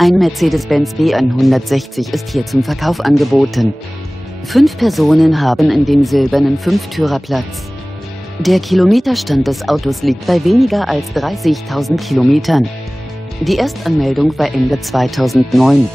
Ein Mercedes-Benz B160 ist hier zum Verkauf angeboten. Fünf Personen haben in dem silbernen Fünftürer Platz. Der Kilometerstand des Autos liegt bei weniger als 30.000 Kilometern. Die Erstanmeldung war Ende 2009.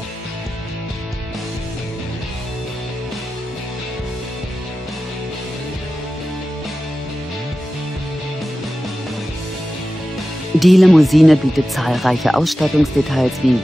Die Limousine bietet zahlreiche Ausstattungsdetails wie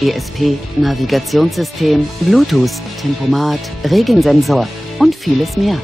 ESP, Navigationssystem, Bluetooth, Tempomat, Regensensor und vieles mehr.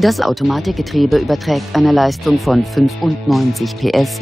Das Automatikgetriebe überträgt eine Leistung von 95 PS.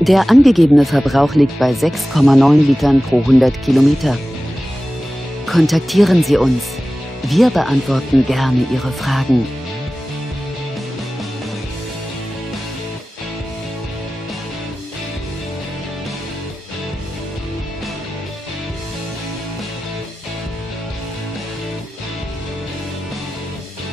Der angegebene Verbrauch liegt bei 6,9 Litern pro 100 Kilometer. Kontaktieren Sie uns. Wir beantworten gerne Ihre Fragen.